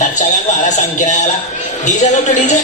Tacangan waras ang kilala. DJ lang to DJ.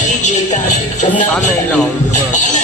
DJ Kati. Ano yung lang?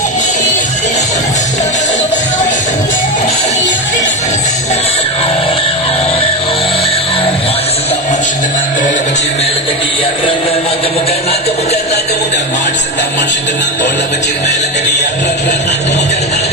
அடி அற்ற நாக்க முக நாக்க முக மாட்டு சித்தா மனுஷத்தை நான் தோல்ல வச்சிருந்தேன் கடி அற்ற நாக்க முக நாக்க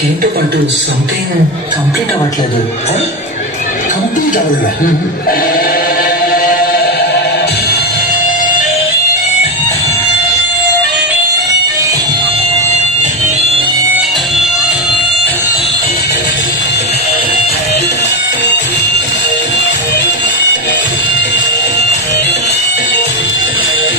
came to Pantu, కంప్లీట్ అవ్వట్లేదు complete Complete.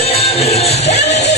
Yeah.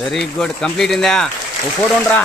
Very good complete ఇందా ఓ ఫోటో ఉండరా.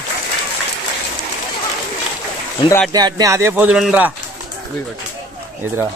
ఉండరా అట్నే అట్నే అదే పోజులు ఉండరా. ఎదురా